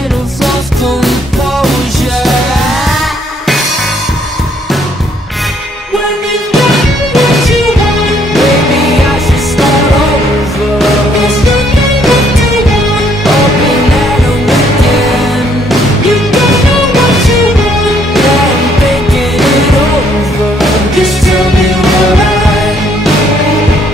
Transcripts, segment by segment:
brain has lost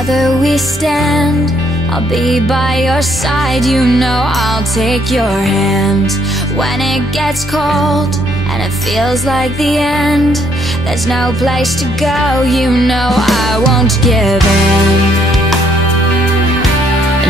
together we stand I'll be by your side, you know I'll take your hand. When it gets cold and it feels like the end There's no place to go, you know I won't give in.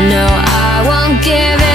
No, I won't give in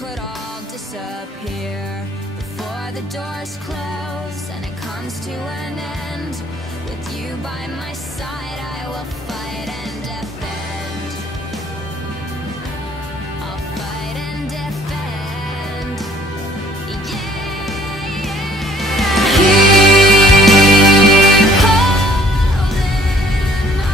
could all disappear before the doors close and it comes to an end. With you by my side, I will.